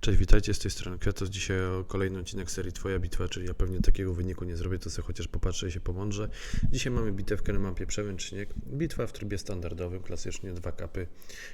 Cześć, witajcie z tej strony Kwiatos. Dzisiaj kolejny odcinek serii Twoja bitwa, czyli ja pewnie takiego wyniku nie zrobię, to sobie chociaż popatrzę i się pomądrze. Dzisiaj mamy bitewkę na mapie Przemęcznik. Bitwa w trybie standardowym, klasycznie dwa kapy.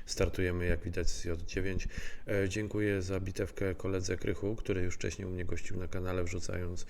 Startujemy jak widać z J9. E, dziękuję za bitewkę koledze Krychu, który już wcześniej u mnie gościł na kanale, wrzucając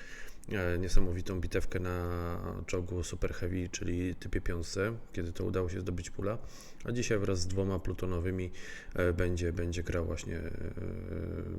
niesamowitą bitewkę na czołgu Super Heavy, czyli typie piątce, kiedy to udało się zdobyć pula. A dzisiaj wraz z dwoma plutonowymi e, będzie, będzie grał właśnie e,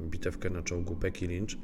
bitewkę na czołgu Becky Lynch.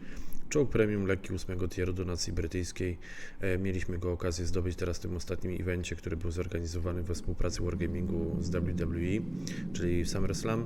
Czołg premium lekki 8 tieru do nacji brytyjskiej. E, Mieliśmy go okazję zdobyć teraz w tym ostatnim evencie, który był zorganizowany we współpracy Wargamingu z WWE, czyli SummerSlam.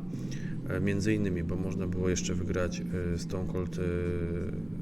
E, Między innymi, bo można było jeszcze wygrać e, Stone Cold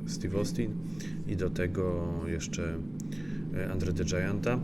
Steve Austin i do tego jeszcze Andre the Gianta.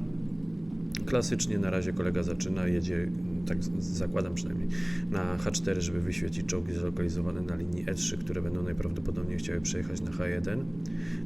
Klasycznie na razie kolega zaczyna, jedzie, tak zakładam przynajmniej, na H4, żeby wyświecić czołgi zlokalizowane na linii E3, które będą najprawdopodobniej chciały przejechać na H1.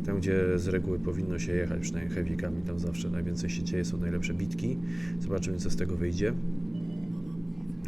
Tam, gdzie z reguły powinno się jechać, przynajmniej heavy'kami, tam zawsze najwięcej się dzieje, są najlepsze bitki. Zobaczymy, co z tego wyjdzie.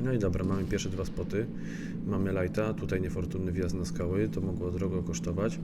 No i dobra, mamy pierwsze dwa spoty. Mamy lighta, tutaj niefortunny wjazd na skały, to mogło drogo kosztować.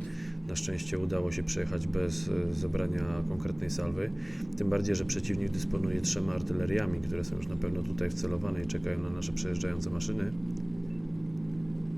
Na szczęście udało się przejechać bez e, zebrania konkretnej salwy. Tym bardziej, że przeciwnik dysponuje trzema artyleriami, które są już na pewno tutaj wcelowane i czekają na nasze przejeżdżające maszyny.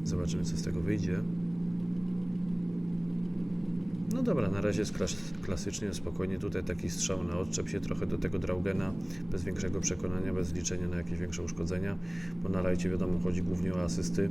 Zobaczymy, co z tego wyjdzie. No dobra, na razie jest klas klasycznie, spokojnie. Tutaj taki strzał na odczep się trochę do tego Draugena, bez większego przekonania, bez liczenia na jakieś większe uszkodzenia, bo na lajcie wiadomo chodzi głównie o asysty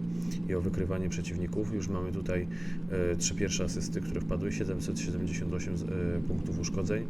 i o wykrywanie przeciwników. Już mamy tutaj e, trzy pierwsze asysty, które wpadły, 778 z- e, punktów uszkodzeń,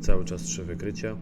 cały czas trzy wykrycia.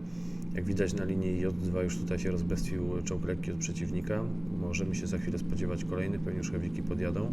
Jak widać na linii J2 już tutaj się rozbestwił czołg lekki od przeciwnika. Możemy się za chwilę spodziewać kolejny, pewnie już heaviki podjadą.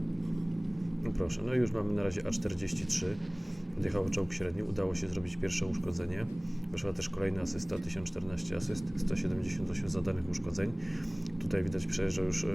No proszę, no już mamy na razie A43. Podjechał czołg średni, udało się zrobić pierwsze uszkodzenie. Weszła też kolejna asysta, 1014 asyst, 178 zadanych uszkodzeń. Tutaj widać przejeżdżał już e,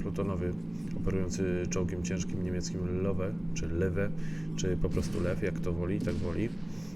plutonowy operujący czołgiem ciężkim niemieckim Lowe, czy Lewe, czy po prostu Lew, jak to woli, tak woli.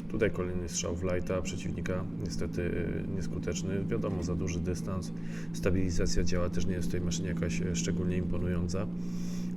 Tutaj kolejny strzał w lighta przeciwnika, niestety e, nieskuteczny. Wiadomo, za duży dystans. Stabilizacja działa też nie jest w tej maszynie jakaś e, szczególnie imponująca.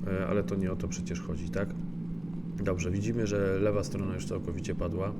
E, ale to nie o to przecież chodzi, tak? Dobrze, widzimy, że lewa strona już całkowicie padła.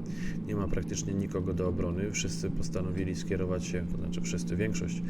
Nie ma praktycznie nikogo do obrony. Wszyscy postanowili skierować się, to znaczy wszyscy, większość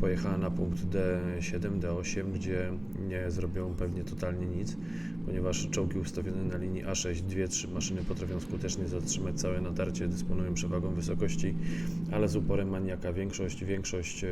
pojechała na punkt D7, D8, gdzie nie zrobią pewnie totalnie nic, ponieważ czołgi ustawione na linii A6, dwie, trzy maszyny potrafią skutecznie zatrzymać całe natarcie, dysponują przewagą wysokości, ale z uporem maniaka większość, większość e,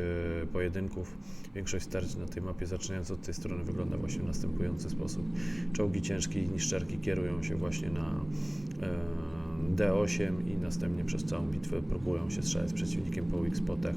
pojedynków, większość starć na tej mapie, zaczynając od tej strony, wygląda właśnie w następujący sposób. Czołgi ciężkie i niszczarki kierują się właśnie na e, D8 i następnie przez całą bitwę próbują się strzelać z przeciwnikiem po weak spotach.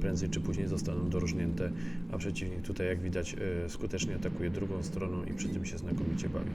Prędzej czy później zostaną doróżnięte, a przeciwnik tutaj, jak widać, e, skutecznie atakuje drugą stroną i przy tym się znakomicie bawi.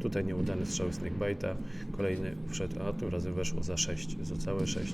Tutaj nieudany strzał Snakebite'a, kolejny wszedł, a tym razem weszło za 6, za całe 6.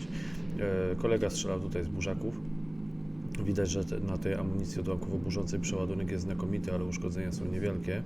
E, kolega strzelał tutaj z burzaków. Widać, że na tej amunicji odłamkowo burzącej przeładunek jest znakomity, ale uszkodzenia są niewielkie.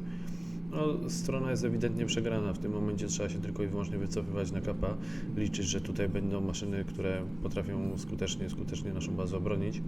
No, strona jest ewidentnie przegrana. W tym momencie trzeba się tylko i wyłącznie wycofywać na kapa, liczyć, że tutaj będą maszyny, które potrafią skutecznie, skutecznie naszą bazę obronić.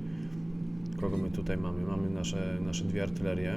Kogo my tutaj mamy? Mamy nasze, nasze dwie artylerie.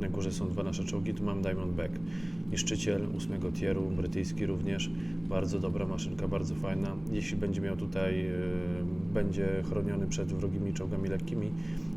Na górze są dwa nasze czołgi, tu mam Diamondback. Niszczyciel ósmego tieru, brytyjski również. Bardzo dobra maszynka, bardzo fajna. Jeśli będzie miał tutaj, e, będzie chroniony przed wrogimi czołgami lekkimi,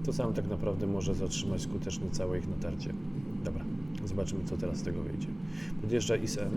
to sam tak naprawdę może zatrzymać skutecznie całe ich natarcie. Zobaczymy co teraz z tego wyjdzie. Podjeżdża ISM.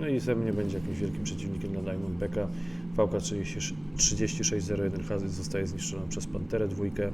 No i ISM nie będzie jakimś wielkim przeciwnikiem dla Diamondbacka. VK3601H zostaje zniszczona przez Panterę dwójkę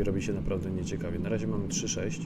i robi się naprawdę nieciekawie. Na razie mamy 3-6,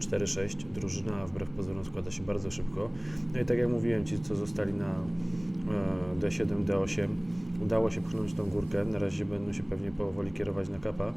4-6. Drużyna wbrew pozorom składa się bardzo szybko. No i tak jak mówiłem, ci co zostali na e, D7, D8, udało się pchnąć tą górkę. Na razie będą się pewnie powoli kierować na kapa,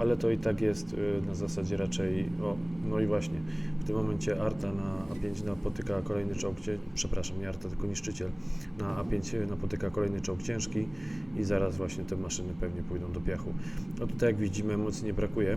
ale to i tak jest y, na zasadzie raczej. O, no i właśnie, w tym momencie Arta na A5 napotyka kolejny czołg, przepraszam, nie Arta, tylko niszczyciel na A5 napotyka kolejny czołg ciężki i zaraz właśnie te maszyny pewnie pójdą do piachu. No tutaj jak widzimy emocji nie brakuje.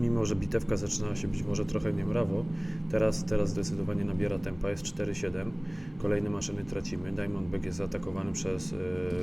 Mimo, że bitewka zaczynała się być może trochę niemrawo, teraz, teraz zdecydowanie nabiera tempa, jest 4-7. Kolejne maszyny tracimy. Diamondback jest zaatakowany przez y,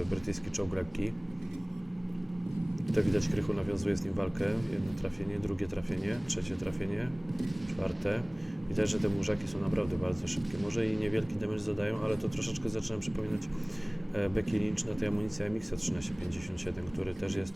brytyjski czołg lekki. Tutaj widać Krychu nawiązuje z nim walkę. Jedno trafienie, drugie trafienie, trzecie trafienie, czwarte. Widać, że te burzaki są naprawdę bardzo szybkie. Może i niewielki damage zadają, ale to troszeczkę zaczyna przypominać e, Becky Lynch na tej amunicji MX 1357, który też jest,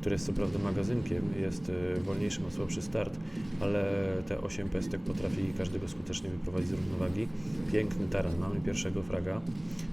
który jest co prawda magazynkiem, jest e, wolniejszy, ma słabszy start, ale te 8 pestek potrafi każdego skutecznie wyprowadzić z równowagi. Piękny taran, mamy pierwszego fraga,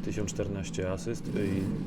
1014 asyst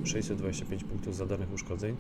i 625 punktów zadanych uszkodzeń.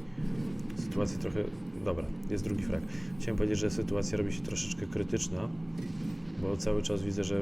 Sytuacja trochę, dobra, jest drugi frag. Chciałem powiedzieć, że sytuacja robi się troszeczkę krytyczna, bo cały czas widzę, że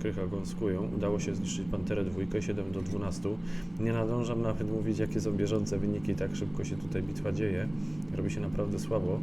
Krycha gąskują. Udało się zniszczyć Panterę dwójkę, 7 do 12. Nie nadążam nawet mówić, jakie są bieżące wyniki, tak szybko się tutaj bitwa dzieje. Robi się naprawdę słabo.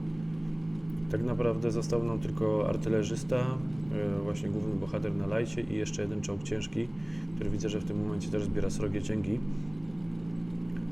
Tak naprawdę został nam tylko artylerzysta, e, właśnie główny bohater na lajcie i jeszcze jeden czołg ciężki, który widzę, że w tym momencie też zbiera srogie cięgi.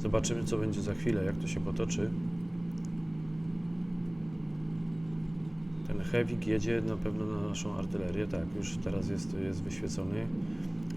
Zobaczymy, co będzie za chwilę, jak to się potoczy. Ten Hewik jedzie na pewno na naszą artylerię, tak, już teraz jest, jest wyświecony.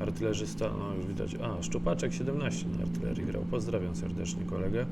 Artylerzysta, no już widać, a, Szczupaczek 17 na artylerii grał, pozdrawiam serdecznie kolegę.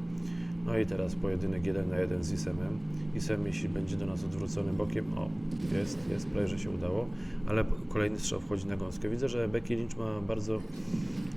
No i teraz pojedynek 1 na 1 z Isemem. Isem, jeśli będzie do nas odwrócony bokiem, o, jest, jest, prawie, że się udało, ale kolejny strzał wchodzi na gąskę. Widzę, że Becky Lynch ma bardzo,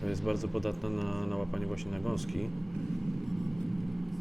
jest bardzo podatna na, na łapanie właśnie na gąski.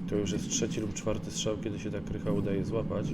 To już jest trzeci lub czwarty strzał, kiedy się ta krycha udaje złapać.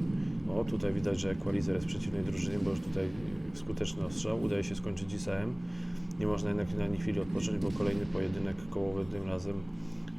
O, tutaj widać, że equalizer jest przeciwnej drużynie, bo już tutaj skuteczny ostrzał. Udaje się skończyć ISAM. Nie można jednak na ani chwili odpocząć, bo kolejny pojedynek kołowy tym razem,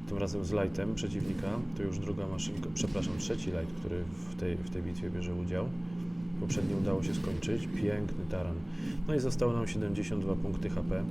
tym razem z Lightem przeciwnika. To już druga maszynka, przepraszam, trzeci Light, który w tej, w tej bitwie bierze udział. Poprzednio udało się skończyć. Piękny taran. No i zostało nam 72 punkty HP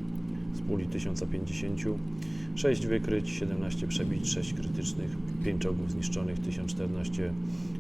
z puli 1050. 6 wykryć, 17 przebić, 6 krytycznych, 5 czołgów zniszczonych, 1014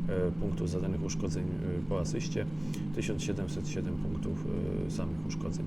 e, punktów zadanych uszkodzeń e, po asyście, 1707 punktów e, samych uszkodzeń.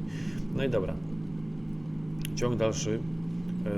No i dobra. Ciąg dalszy.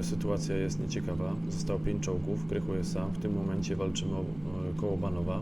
Sytuacja jest nieciekawa. Zostało 5 czołgów, Krychu jest sam. W tym momencie walczymy o koło Banowa.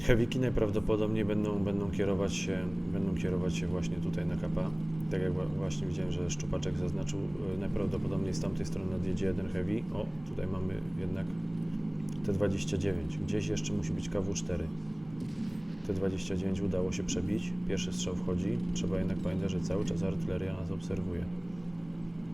Hewiki najprawdopodobniej będą, będą, kierować się, będą kierować się właśnie tutaj na kapa. Tak jak właśnie widziałem, że Szczupaczek zaznaczył, e, najprawdopodobniej z tamtej strony nadjedzie jeden heavy. O, tutaj mamy jednak T29. Gdzieś jeszcze musi być KW4. T29 udało się przebić. Pierwszy strzał wchodzi. Trzeba jednak pamiętać, że cały czas artyleria nas obserwuje.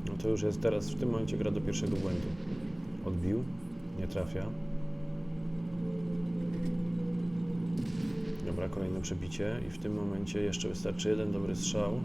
No to już jest teraz, w tym momencie gra do pierwszego błędu. Odbił, nie trafia. Dobra, kolejne przebicie i w tym momencie jeszcze wystarczy jeden dobry strzał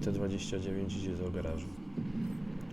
T29 idzie do garażu.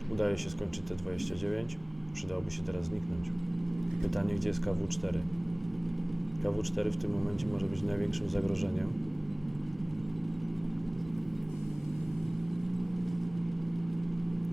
Udaje się skończyć T29. Przydałoby się teraz zniknąć. Pytanie, gdzie jest KW4? KW4 w tym momencie może być największym zagrożeniem.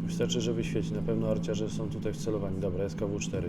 Wystarczy, że wyświeci. Na pewno arciarze są tutaj wcelowani. Dobra, jest KW4.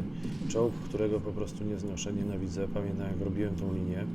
Czołg, którego po prostu nie znoszę, nienawidzę. Pamiętam, jak robiłem tą linię.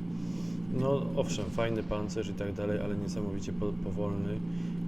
No owszem, fajny pancerz i tak dalej, ale niesamowicie po, powolny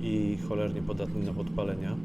i cholernie podatny na podpalenia.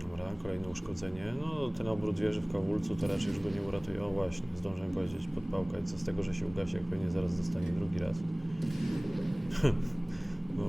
Dobra, kolejne uszkodzenie. No ten obrót wieży w kawulcu to raczej już go nie uratuje. O właśnie, zdążyłem powiedzieć, podpałka. I co z tego, że się ugasi, jak pewnie zaraz dostanie drugi raz. no,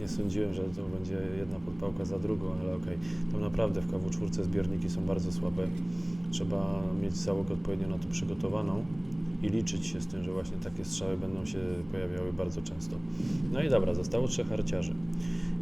nie sądziłem, że to będzie jedna podpałka za drugą, ale okej. Tam naprawdę w KW4 zbiorniki są bardzo słabe. Trzeba mieć załogę odpowiednio na to przygotowaną i liczyć się z tym, że właśnie takie strzały będą się pojawiały bardzo często. No i dobra, zostało trzech harciarzy.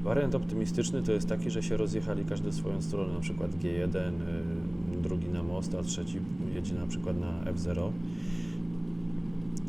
Wariant optymistyczny to jest taki, że się rozjechali każdy w swoją stronę, na przykład G1, y, drugi na most, a trzeci jedzie na przykład na F0.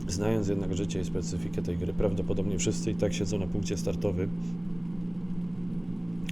Znając jednak życie i specyfikę tej gry, prawdopodobnie wszyscy i tak siedzą na punkcie startowym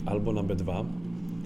albo na B2,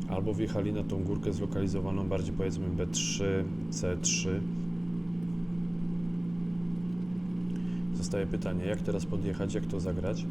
albo wjechali na tą górkę zlokalizowaną bardziej powiedzmy B3, C3. Zostaje pytanie, jak teraz podjechać, jak to zagrać,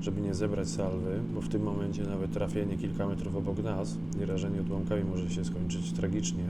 żeby nie zebrać salwy, bo w tym momencie nawet trafienie kilka metrów obok nas i rażenie odłamkami może się skończyć tragicznie.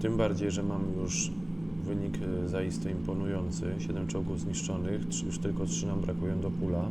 Tym bardziej, że mamy już wynik e, zaiste imponujący. 7 czołgów zniszczonych, już tylko 3 nam brakują do pula.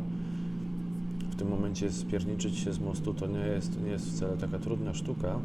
W tym momencie spierniczyć się z mostu to nie jest, nie jest wcale taka trudna sztuka.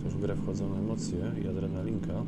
To już w grę wchodzą emocje i adrenalinka.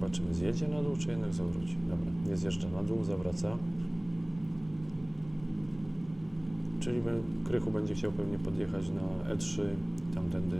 Zobaczymy, zjedzie na dół, czy jednak zawróci. Dobra, nie zjeżdża na dół, zawraca. Czyli Krychu będzie chciał pewnie podjechać na E3, tamtędy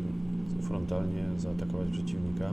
frontalnie zaatakować przeciwnika.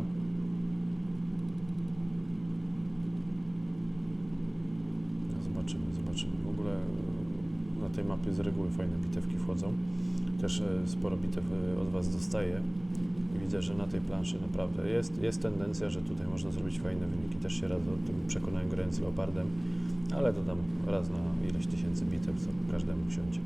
No, zobaczymy, zobaczymy. W ogóle e, na tej mapie z reguły fajne bitewki wchodzą. Też e, sporo bitew e, od Was dostaję Widzę, że na tej planszy naprawdę jest, jest tendencja, że tutaj można zrobić fajne wyniki. Też się raz o tym przekonałem grając Leopardem, ale to tam raz na ileś tysięcy bitew, co każdemu wsiądzie.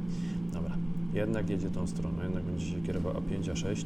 Dobra, jednak jedzie tą stroną, jednak będzie się kierował A5, A6.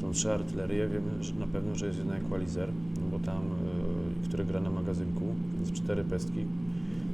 Są trzy artylerie, wiem że na pewno, że jest jeden equalizer, no bo tam, y, który gra na magazynku, więc cztery pestki.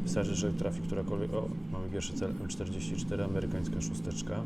Wystarczy, że trafi którakolwiek. O, mamy pierwszy cel M44, amerykańska szósteczka.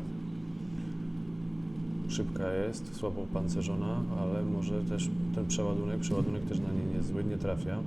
Szybka jest, słabo pancerzona, ale może też ten przeładunek, przeładunek też na niej niezły, nie trafia.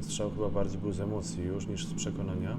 Strzał chyba bardziej był z emocji już niż z przekonania.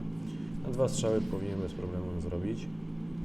Na dwa strzały powinien bez problemu zrobić.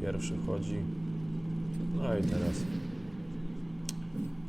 Pierwszy wchodzi. No i teraz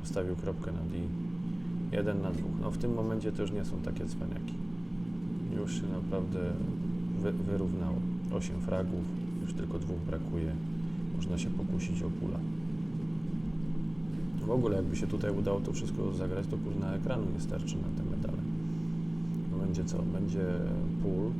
postawił kropkę na D. Jeden na dwóch. No w tym momencie to już nie są takie cwaniaki. Już się naprawdę wy, wyrównało. 8 fragów, już tylko dwóch brakuje. Można się pokusić o pula. W ogóle jakby się tutaj udało to wszystko zagrać, to pół na ekranu nie starczy na te medale. Będzie co? Będzie pól,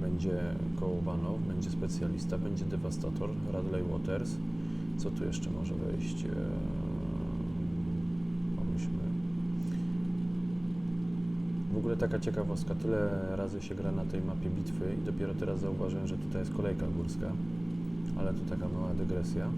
będzie kołowanow, będzie specjalista, będzie dewastator, Radley Waters. Co tu jeszcze może wejść? Eee, Pomyślmy. W ogóle taka ciekawostka, tyle razy się gra na tej mapie bitwy i dopiero teraz zauważyłem, że tutaj jest kolejka górska, ale to taka mała dygresja.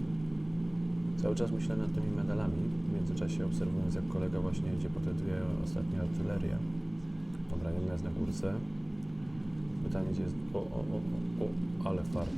Cały czas myślę nad tymi medalami, w międzyczasie obserwując jak kolega właśnie jedzie po te dwie ostatnie artylerie. Dobra, jedna jest na górce. Pytanie gdzie jest... O, o, o, o, o ale fart.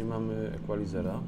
I mamy equalizera.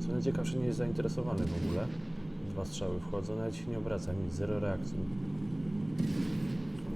Co najciekawsze nie jest zainteresowany w ogóle. Dwa strzały wchodzą, nawet się nie obraca, nic, zero reakcji.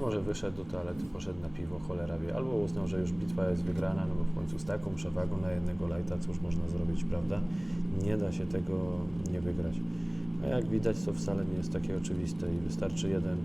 Może wyszedł do toalety, poszedł na piwo, cholera wie. Albo uznał, że już bitwa jest wygrana, no bo w końcu z taką przewagą na jednego lajta, cóż można zrobić, prawda? Nie da się tego nie wygrać. A jak widać, to wcale nie jest takie oczywiste i wystarczy jeden,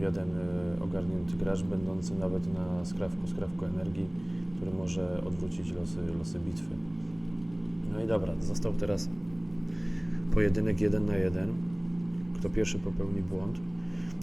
jeden e, ogarnięty gracz, będący nawet na skrawku, skrawku energii, który może odwrócić losy, losy bitwy. No i dobra, został teraz pojedynek jeden na jeden. Kto pierwszy popełni błąd.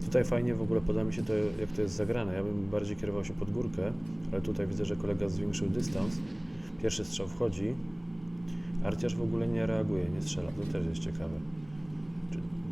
Tutaj fajnie w ogóle podoba mi się to, jak to jest zagrane. Ja bym bardziej kierował się pod górkę, ale tutaj widzę, że kolega zwiększył dystans. Pierwszy strzał wchodzi. Arciarz w ogóle nie reaguje, nie strzela. To też jest ciekawe.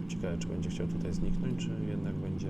Ciekawe, czy będzie chciał tutaj zniknąć, czy jednak będzie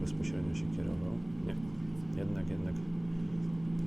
bezpośrednio się kierował. Nie. Jednak, jednak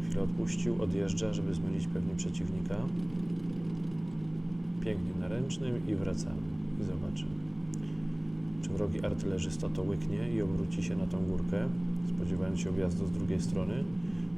chwilę odpuścił, odjeżdża, żeby zmienić pewnie przeciwnika. Pięknie na ręcznym i wracamy. I zobaczymy. Czy wrogi artylerzysta to łyknie i obróci się na tą górkę, spodziewając się objazdu z drugiej strony,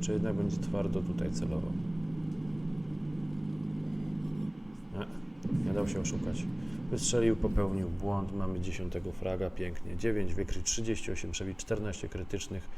czy jednak będzie twardo tutaj celował? Nie, nie dał się oszukać. Wystrzelił, popełnił błąd, mamy 10 fraga, pięknie. 9 wykryć, 38 przebić, 14 krytycznych.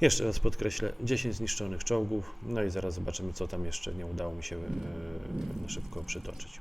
Jeszcze raz podkreślę, 10 zniszczonych czołgów, no i zaraz zobaczymy, co tam jeszcze nie udało mi się yy, szybko przytoczyć.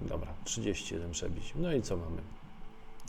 Dobra, 31 przebić. No i co mamy?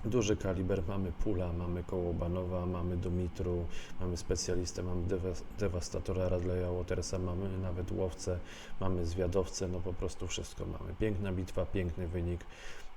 Duży kaliber, mamy Pula, mamy Kołobanowa, mamy Dumitru, mamy specjalistę, mamy dewas- dewastatora Radleya Watersa, mamy nawet łowcę, mamy zwiadowcę, no po prostu wszystko mamy. Piękna bitwa, piękny wynik.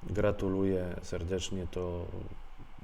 Gratuluję serdecznie, to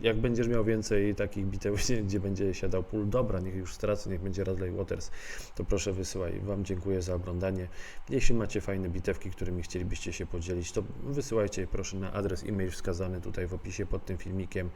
jak będziesz miał więcej takich gdzie- gdzie będzie siadał pól, dobra, niech już stracę, niech będzie Radley Waters, to proszę wysyłaj. Wam dziękuję za oglądanie. Jeśli macie fajne bitewki, którymi chcielibyście się podzielić, to wysyłajcie je proszę na adres e-mail wskazany tutaj w opisie pod tym filmikiem.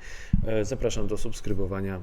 E, Zapraszam do subskrybowania,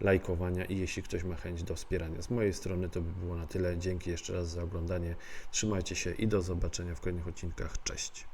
lajkowania i jeśli ktoś ma chęć do wspierania. Z mojej strony to by było na tyle. Dzięki jeszcze raz za oglądanie. Trzymajcie się i do zobaczenia w kolejnych odcinkach. Cześć.